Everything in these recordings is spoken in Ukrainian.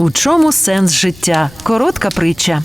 У чому сенс життя? Коротка притча.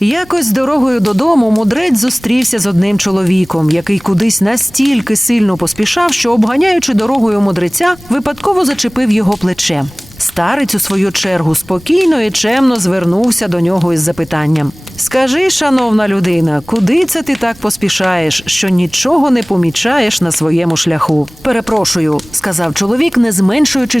Якось дорогою додому мудрець зустрівся з одним чоловіком, який кудись настільки сильно поспішав, що, обганяючи дорогою мудреця, випадково зачепив його плече. Старець, у свою чергу, спокійно і чемно звернувся до нього із запитанням: Скажи, шановна людина, куди це ти так поспішаєш, що нічого не помічаєш на своєму шляху? Перепрошую, сказав чоловік, не зменшуючи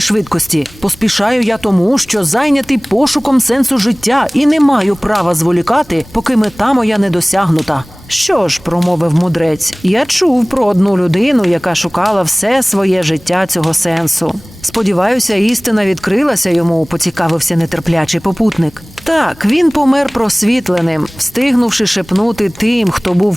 швидкості. Поспішаю я тому, що зайнятий пошуком сенсу життя і не маю права зволікати, поки мета моя не досягнута. Що ж, промовив мудрець, я чув про одну людину, яка шукала все своє життя цього сенсу. Сподіваюся, істина відкрилася йому, поцікавився нетерплячий попутник. Так, він помер просвітленим, встигнувши шепнути тим, хто був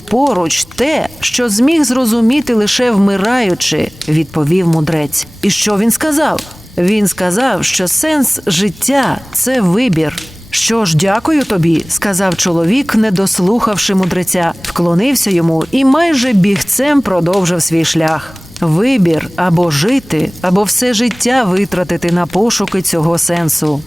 поруч, те, що зміг зрозуміти лише вмираючи, відповів мудрець. І що він сказав? Він сказав, що сенс життя це вибір. Що ж, дякую тобі, сказав чоловік, не дослухавши мудреця, вклонився йому і майже бігцем продовжив свій шлях. Вибір або жити, або все життя витратити на пошуки цього сенсу,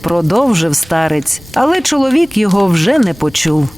продовжив старець, але чоловік його вже не почув.